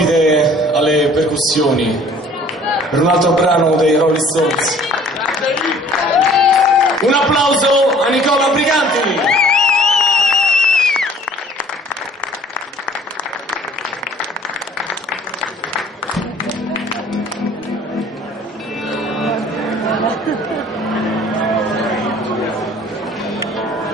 ospite alle percussioni per un altro brano dei Rolling Stones. Un applauso a Nicola Briganti.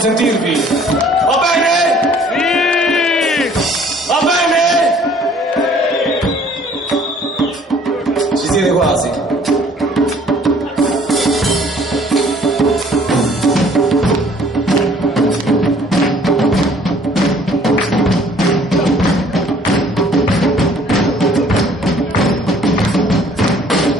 consentirvi.